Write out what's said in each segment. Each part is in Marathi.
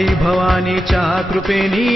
आई भवानीच्या कृपेनी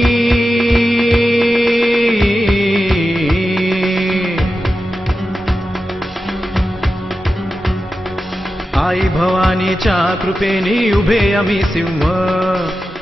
आई भवानीच्या कृपेनी उभे आम्ही सिंह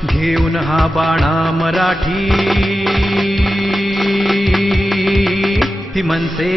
घेऊन हा बाणा मराठी। ती म्हणते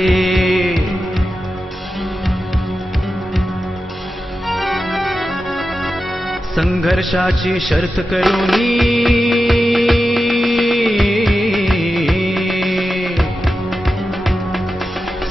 संघर्षाची शर्थ करूनी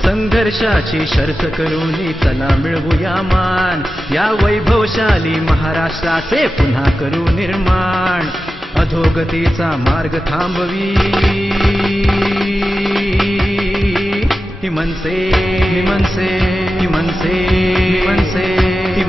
संघर्षाची शर्थ करूनी चला मिळवूया मान. या वैभवशाली महाराष्ट्राचे पुन्हा करू निर्माण. अधोगतीचा मार्ग थांबवी. ही मनसे ही मनसे ही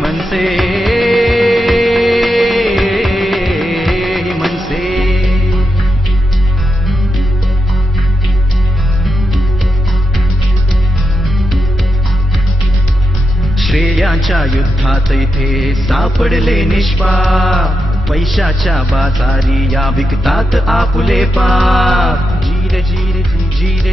श्रेयांच्या युद्धात इथे सापडले निष्पाप. पैशाच्या बाजारी या विकतात आपुले पाप. जीर जीर जीर जीर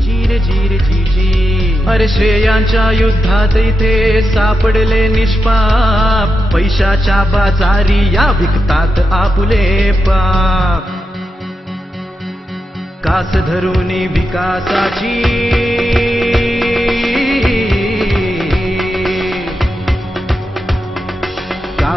जीर जीर जी जी. अरे श्रेयांच्या युद्धात इथे सापडले निष्पाप. पैशाच्या बाजारी या विकतात आपुले पाप. कास धरून विकासाची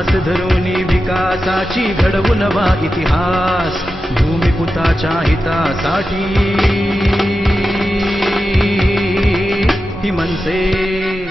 ध्यास धरुनी विकासाची घडवून वा इतिहास. भूमिपुताच्या हितासाठी. ही मनसे.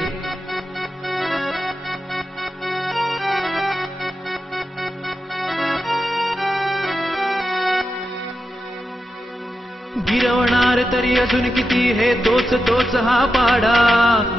तरी अजून किती हे तोच तोच हा पाडा.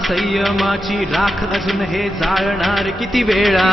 संयमाची राख अजून हे जाळणार किती वेळा.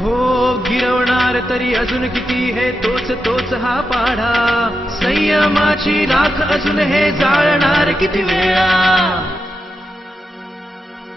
हो गिरवणार तरी अजून किती हे तोच तोच हा पाढा संयमाची राख अजून हे जाळणार किती वेळा.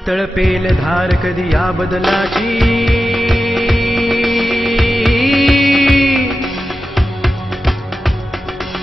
तळपेल धार कधी या बदलाची?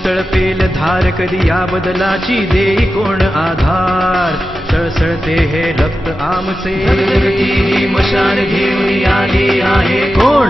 तळपेल धार कधी या बदलाची देई कोण आधार? सळसळते हे रक्त आमचे. ही मशाल घेऊन आली आहे. कोण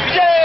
विजय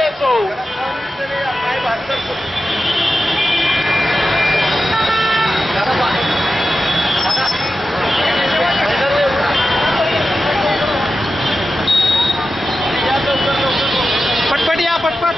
पटपट या पटपट.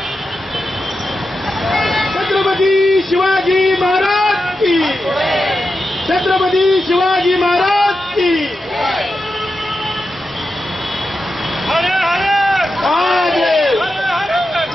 छत्रपती शिवाजी महाराज की. छत्रपती शिवाजी महाराज की हरे हरे महादेव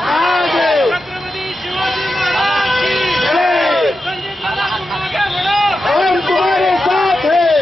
महादेव छत्रपती शिवाजी महाराज की जय संजय दादा तुम आगे बढ़ो हम तुम्हारे साथ हैं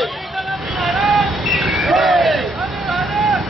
महाराज की जय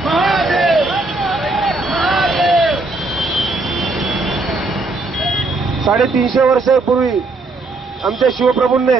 महादेव महादेव साडेतीनशे वर्षापूर्वी आमच्या शिवप्रभूंनी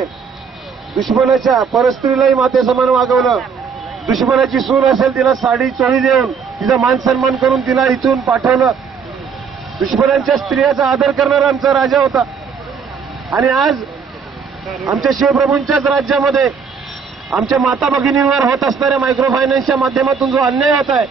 दुश्मनाच्या परस्त्रीलाही माते समान वागवलं. दुश्मनाची सून असेल तिला साडी चोळी देऊन तिचा मान सन्मान करून तिला इथून पाठवलं. दुश्मनांच्या स्त्रियाचा आदर करणारा आमचा राजा होता. आणि आज आमच्या शिवप्रभूंच्याच राज्यामध्ये आमच्या माता भगिनींवर होत असणाऱ्या मायक्रो फायनान्सच्या माध्यमातून जो अन्याय होत आहे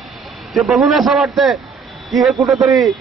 ते बघून असं वाटतंय की हे कुठंतरी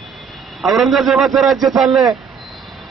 औरंगजेबाचं राज्य चाललंय.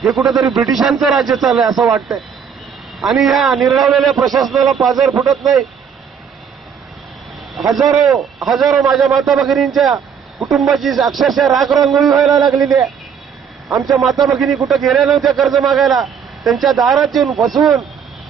हे कुठेतरी ब्रिटिशांचं राज्य चाललंय असं वाटतंय. आणि ह्या निर्णवलेल्या प्रशासनाला पाजर फुटत नाही. हजारो हजारो माझ्या माता भगिनींच्या कुटुंबाची अक्षरशः राखरांगोळी व्हायला लागलेली आहे. आमच्या माता भगिनी कुठं गेल्या नव्हत्या कर्ज मागायला. त्यांच्या दारात येऊन फसवून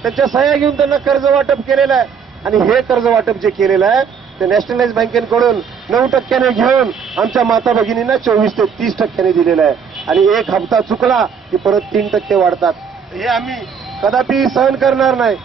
त्यांच्या सह्या घेऊन त्यांना कर्ज वाटप केलेलं आहे. आणि हे कर्ज वाटप जे केलेलं आहे ते नॅशनलाइज बँकेकडून नऊ टक्क्याने घेऊन आमच्या माता भगिनींना चोवीस ते तीस टक्क्याने दिलेलं आहे. आणि एक हप्ता चुकला की परत तीन टक्के वाढतात. हे आम्ही कदापि सहन करणार नाही.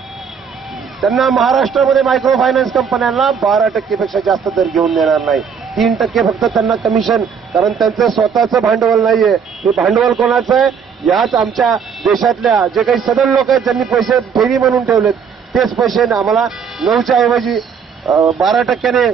त्यांना महाराष्ट्रामध्ये मायक्रो फायनान्स कंपन्यांना बारा टक्केपेक्षा जास्त दर घेऊन देणार नाही. तीन टक्के फक्त त्यांना कमिशन कारण त्यांचं स्वतःचं भांडवल नाहीये. हे भांडवल कोणाचं आहे? याच आमच्या देशातल्या जे काही सदन लोक आहेत ज्यांनी पैसे ठेवी म्हणून ठेवलेत तेच पैसे आम्हाला नऊच्या ऐवजी बारा टक्क्याने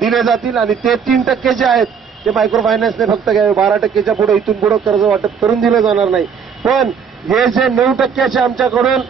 दिले जातील आणि ते तीन टक्के जे आहेत ते मायक्रो फायनान्सने फक्त घ्यावे. बारा टक्क्याच्या पुढे इथून पुढे कर्ज वाटप करून दिलं जाणार नाही. पण हे जे नऊ टक्क्याचे आमच्याकडून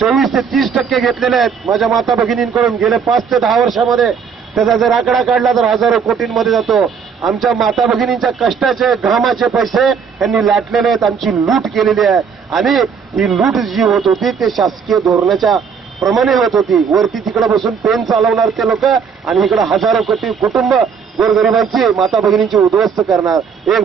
चोवीस ते तीस टक्के घेतलेले आहेत माझ्या माता भगिनींकडून गेल्या पाच ते दहा वर्षामध्ये त्याचा जर आकडा काढला तर हजारो कोटींमध्ये जातो. आमच्या माता भगिनींच्या कष्टाचे घामाचे पैसे यांनी लाटलेले आहेत. आमची लूट केलेली आहे. आणि ही लूट जी होत होती ते शासकीय धोरणाच्या प्रमाणे होत होती. वरती तिकडे बसून पेन चालवणार ते लोक आणि इकडे हजारो कोटी कुटुंब गोरगरिबांची माता भगिनींची उद्ध्वस्त करणार. एक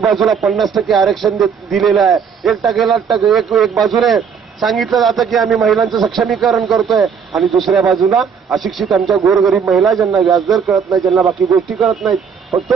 बाजूला पन्नास टक्के आरक्षण दिलेलं आहे. एक टक्केला टक- एक एक बाजूने सांगितलं जातं की आम्ही महिलांचं सक्षमीकरण करतोय. आणि दुसऱ्या बाजूला अशिक्षित आमच्या गोरगरीब महिला ज्यांना व्याजदर कळत नाही ज्यांना बाकी गोष्टी कळत नाहीत. फक्त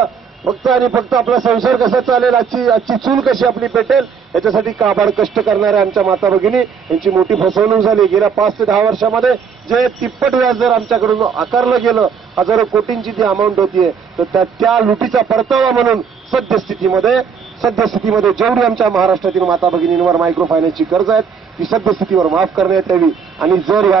फक्त आणि फक्त आपला संसार कसा चालेल आजची आजची चूल कशी आपली पेटेल याच्यासाठी काबाड कष्ट करणाऱ्या आमच्या माता भगिनी यांची मोठी फसवणूक झाली. गेल्या पाच ते दहा वर्षामध्ये जे तिप्पट व्याज जर आमच्याकडून आकारलं गेलं हजारो कोटींची ती अमाऊंट होतीये. तर त्या- त्या लुटीचा परतावा म्हणून सद्यस्थितीमध्ये सद्यस्थितीमध्ये जेवढी आमच्या महाराष्ट्रातील माता भगिनींवर मायक्रो फायनान्सची कर्ज आहेत ती सद्यस्थितीवर माफ करण्यात यावी. आणि जर या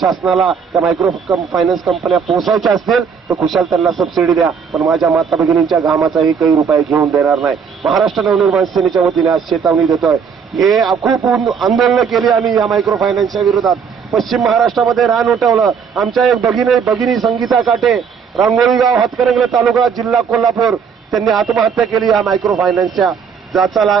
शासनाला त्या मायक्रो फायनान्स कंपन्या पोहोचायच्या असतील तर खुशाल त्यांना सबसिडी द्या. पण माझ्या माता भगिनींच्या घामाचाही काही रुपये घेऊन देणार नाही. महाराष्ट्र नवनिर्माण सेनेच्या वतीने आज चेतावणी देतोय. हे खूप आंदोलनं केली आम्ही या मायक्रो फायनान्सच्या विरोधात. पश्चिम महाराष्ट्रामध्ये रान उठवलं. आमच्या एक भगिनी भगिनी संगीता काटे रांगोळीगाव हातकरंगले तालुका जिल्हा कोल्हापूर त्यांनी आत्महत्या केली या मायक्रो फायनान्सच्या जाचाला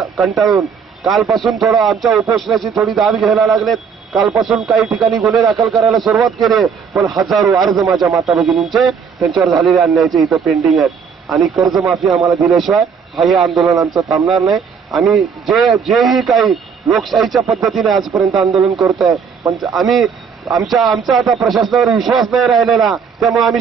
कंटाळून. कालपासून थोडं आमच्या उपोषणाची थोडी दाद घ्यायला लागलेत. कालपासून काही ठिकाणी गुन्हे दाखल करायला सुरुवात केली पण हजारो अर्ज माझ्या माता भगिनींचे त्यांच्यावर झालेले अन्यायाचे इथं पेंडिंग आहेत. आणि कर्जमाफी आम्हाला दिल्याशिवाय हा हे आंदोलन आमचं थांबणार नाही. आम्ही जे जेही काही लोकशाहीच्या पद्धतीने आजपर्यंत आंदोलन करतोय पण आम्ही आमच्या आमचा आता प्रशासनावर विश्वास नाही राहिलेला. त्यामुळे आम्ही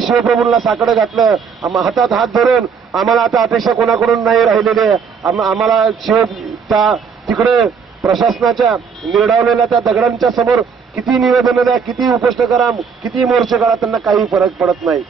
शिवप्रभूंना साकडं घातलं. हातात हात धरून आम्हाला आता अपेक्षा कोणाकडून नाही राहिलेली आम्हाला शिव त्या तिकडे प्रशासनाच्या निर्डावलेल्या त्या दगडांच्या समोर किती निवेदनं द्या किती उपोष्ण करा किती मोर्चे करा त्यांना काही फरक पडत नाही.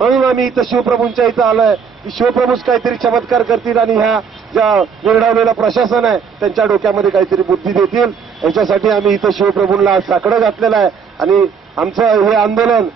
म्हणून आम्ही इथं शिवप्रभूंच्या इथं आलोय. की शिवप्रभूच काहीतरी चमत्कार करतील आणि ह्या ज्या निर्णवलेलं प्रशासन आहे त्यांच्या डोक्यामध्ये काहीतरी बुद्धी देतील. याच्यासाठी आम्ही इथं शिवप्रभूंना साकडं घातलेलं आहे. आणि आमचं हे आंदोलन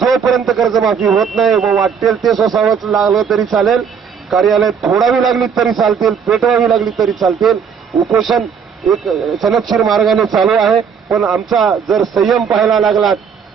जोपर्यंत कर्जमाफी होत नाही व वाटेल ते सोसावंच लागलं तरी चालेल. कार्यालय फोडावी लागली तरी चालतील पेटवावी लागली तरी चालतील. उपोषण एक सनक्षीर मार्गाने चालू आहे. पण आमचा जर संयम पाहायला लागला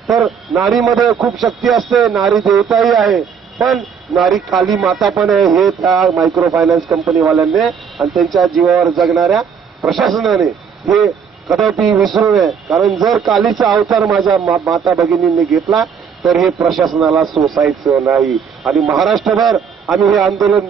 तर नारीमध्ये खूप शक्ती असते नारी देवताही आहे. पण नारी काली माता पण आहे हे त्या मायक्रो फायनान्स कंपनीवाल्यांनी आणि त्यांच्या जीवावर जगणाऱ्या प्रशासनाने हे कदापि विसरू नये. कारण जर कालीचा अवतार माझ्या मा- माता भगिनींनी घेतला तर हे प्रशासनाला सोसायचं नाही. आणि महाराष्ट्रभर आम्ही हे आंदोलन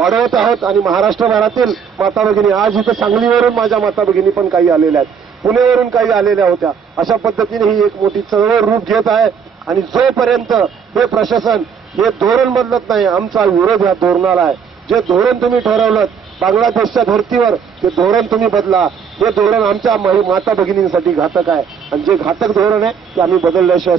वाढवत आहोत आणि महाराष्ट्रभरातील माता भगिनी आज इथं सांगलीवरून माझ्या माता भगिनी पण काही आलेल्या आहेत. पुण्यावरून काही आलेल्या होत्या. अशा पद्धतीने ही एक मोठी चळवळ रूप घेत आहे. आणि जोपर्यंत हे प्रशासन हे धोरण बदलत नाही आमचा विरोध या धोरणाला आहे. जे धोरण तुम्ही ठरवलं बांगलादेशच्या धर्तीवर ते धोरण तुम्ही बदला हे धोरण आमच्या माता भगिनींसाठी घातक आहे. आणि जे घातक धोरण आहे ते आम्ही बदलल्याशिवाय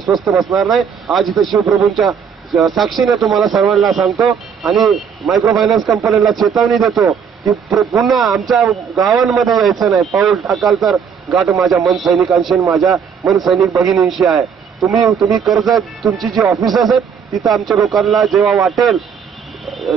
स्वस्त बसणार नाही. आज इथं शिवप्रभूंच्या साक्षीने तुम्हाला सर्वांना सांगतो आणि मायक्रो फायनान्स कंपन्यांना चेतावणी देतो की पुन्हा आमच्या गावांमध्ये यायचं नाही. पाऊल टाकाल तर गाठ माझ्या मन सैनिकांशी आणि माझ्या मन सैनिक भगिनींशी आहे. तुम्ही तुम्ही कर्ज तुमची जी ऑफिसर्स आहेत तिथं आमच्या लोकांना जेव्हा वाटेल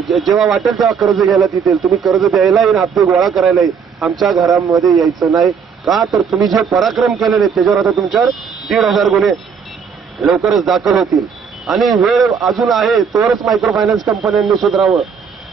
जेव्हा वाटेल तेव्हा कर्ज घ्यायला तिथे तुम्ही कर्ज द्यायला येईन हप्ते गोळा करायला आमच्या घरामध्ये यायचं नाही. का? तर तुम्ही जे पराक्रम केलेले त्याच्यावर आता तुमच्यावर दीड हजार गुन्हे लवकरच दाखल होतील. आणि वेळ अजून आहे तोवरच मायक्रो फायनान्स कंपन्यांनी सुधारावं.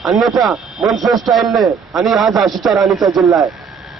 अन्यथा मनसे स्टाईलने आणि हा झाशीच्या राणीचा जिल्हा आहे.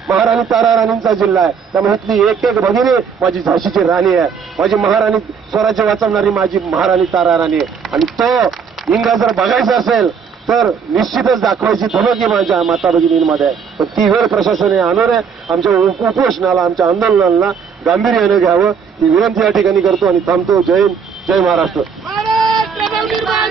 महाराणी तारा राणींचा जिल्हा आहे. त्यामुळे इथली एक एक भगिनी माझी झाशीची राणी आहे. माझी महाराणी स्वराज्य वाचवणारी माझी महाराणी तारा राणी आहे. आणि तो इंगा जर बघायचा असेल तर निश्चितच दाखवायची धमकी माझ्या माता भगिनींमध्ये आहे. पण ती वेळ प्रशासनाने आणू नये आमच्या उप- उपोषणाला आमच्या आंदोलनाला गांभीर्यानं घ्यावं ही विनंती या ठिकाणी करतो आणि थांबतो. जय हिंद जय महाराष्ट्र. महाराष्ट्र नवनिर्माण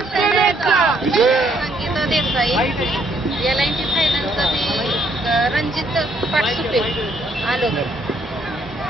सेनेचा. Sangeeta Desai L I T फायनान्सचा मी अ, रणजित पाटसुपे आलो.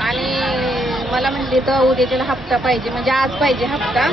आणि मला म्हणले तर उद्याच्याला हप्ता पाहिजे. म्हणजे आज पाहिजे हप्ता.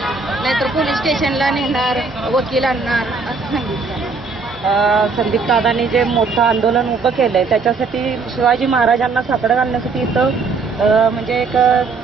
नाहीतर पोलीस स्टेशनला नेणार वकील आणणार असं सांगितलं. संदीप दादांनी जे मोठं आंदोलन उभं केलंय त्याच्यासाठी शिवाजी महाराजांना साकडं घालण्यासाठी इथं अ, म्हणजे एक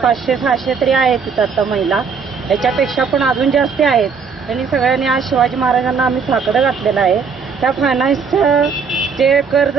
पाचशे सहाशे तरी आहेत तिथं आता महिला. याच्यापेक्षा पण अजून जास्त आहेत. त्यांनी सगळ्यांनी आज शिवाजी महाराजांना आम्ही साकडं घातलेलं आहे. त्या फायनान्सचं जे कर्ज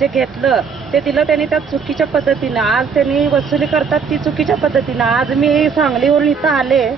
जे घेतलं ते दिलं त्यांनी त्या चुकीच्या पद्धतीनं. आज त्यांनी वसुली करतात ती चुकीच्या पद्धतीनं. आज मी सांगलीवरून इथं आले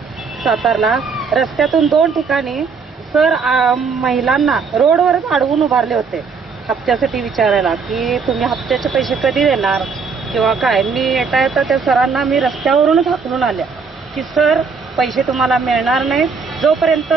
सातारला. रस्त्यातून दोन ठिकाणी सर महिलांना रोडवरच अडवून उभारले होते. हप्त्यासाठी विचारायला की तुम्ही हप्त्याचे पैसे कधी देणार किंवा काय? मी येता येता त्या सरांना मी रस्त्यावरूनच हाकलून आल्या की सर पैसे तुम्हाला मिळणार नाहीत. जोपर्यंत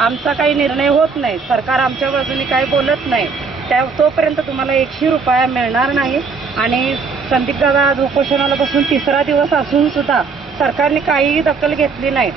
आमचा काही निर्णय होत नाही सरकार आमच्या बाजूने काही बोलत नाही त्या तोपर्यंत तुम्हाला एकशे रुपया मिळणार नाही. आणि संदीपदादा आज उपोषणाला बसून तिसरा दिवस असून सुद्धा सरकारने काहीही दखल घेतली नाही.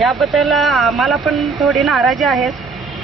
याबद्दल आम्हाला पण थोडी नाराजी आहे.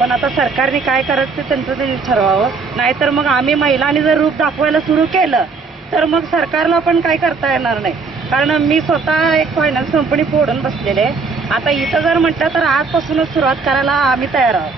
पण आता सरकारने काय करायचं ते त्यांचं त्यांनी ठरवावं. नाहीतर मग आम्ही महिलांनी जर रूप दाखवायला सुरू केलं तर मग सरकारला पण काय करता येणार नाही. कारण मी स्वतः एक फायनान्स कंपनी फोडून बसलेले आता इथं जर म्हटलं तर आजपासूनच सुरुवात करायला आम्ही तयार आहोत.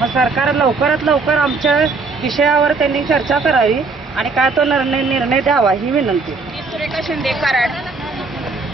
मग सरकार लवकरात लवकर आमच्या विषयावर त्यांनी चर्चा करावी आणि काय तो निर्णय निर्णय द्यावा ही विनंती. मी सुरेखा शिंदे कराड.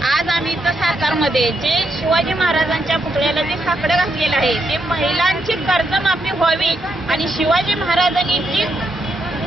आज आम्ही इथं सातारमध्ये जे शिवाजी महाराजांच्या पुतळ्याला जे साकडं घातलेलं आहे ते महिलांची कर्जमाफी व्हावी आणि शिवाजी महाराजांनी जी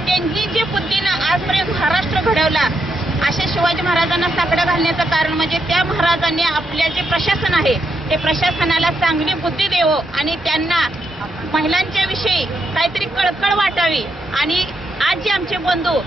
त्यांची जी बुद्धीनं आजपर्यंत महाराष्ट्र घडवला अशा शिवाजी महाराजांना साकडं घालण्याचं कारण म्हणजे त्या महाराजांनी आपल्या जे प्रशासन आहे ते प्रशासनाला चांगली बुद्धी देवो आणि त्यांना महिलांच्या विषयी काहीतरी कळकळ वाटावी. आणि आज जे आमचे बंधू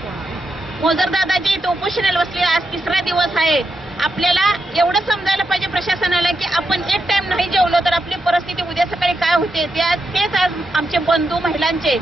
मोजरदादा जे इथं उपोषणाला बसले आज तिसरा दिवस आहे. आपल्याला एवढं समजायला पाहिजे प्रशासनाला की आपण एक टाइम नाही जेवलो तर आपली परिस्थिती उद्या सकाळी काय होते? त्या तेच आज आमचे बंधू महिलांचे.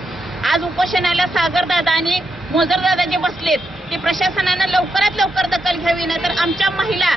आज उपोषणाला सागरदादा आणि मोजरदादा जे बसलेत. ते प्रशासनानं लवकरात लवकर दखल घ्यावी नाही तर आमच्या महिला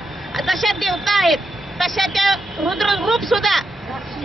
जशा देवता आहेत. तशा त्या रुद्र रूप सुद्धा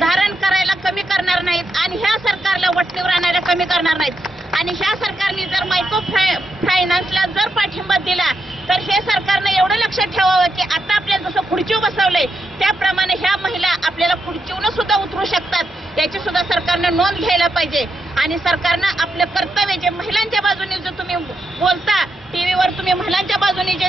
धारण करायला कमी करणार नाहीत आणि ह्या सरकारला वटणीवर आणायला कमी करणार नाहीत. आणि ह्या सरकारने जर मायक्रो फाय- फायनान्सला जर पाठिंबा दिला तर हे सरकारनं एवढं लक्षात ठेवावं की आता आपल्याला जसं खुर्चीव बसवलंय त्याप्रमाणे ह्या महिला आपल्याला खुर्चीवनं सुद्धा उतरू शकतात. याची सुद्धा सरकारनं नोंद घ्यायला पाहिजे. आणि सरकारनं आपलं कर्तव्य जे महिलांच्या बाजूने जो तुम्ही बोलता टीव्हीवर तुम्ही महिलांच्या बाजूने जे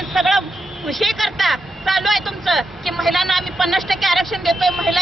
सगळं हे करता चालू आहे तुमचं. की महिलांना आम्ही पन्नास टक्के आरक्षण देतोय महिला